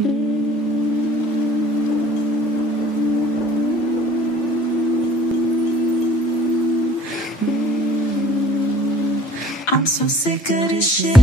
I'm so sick of this shit.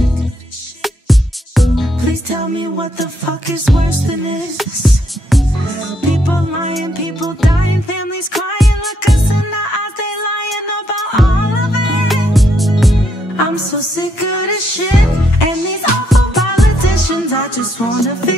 Please tell me what the fuck is worse than this. People lying, people dying, families crying. Look us in the eyes, they lying about all of it. I'm so sick of this shit and these awful politicians. I just wanna.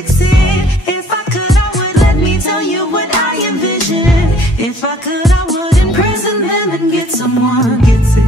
If I could, I would imprison them and get someone, get sick.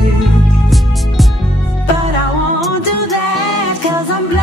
But I won't do that, cause I'm black.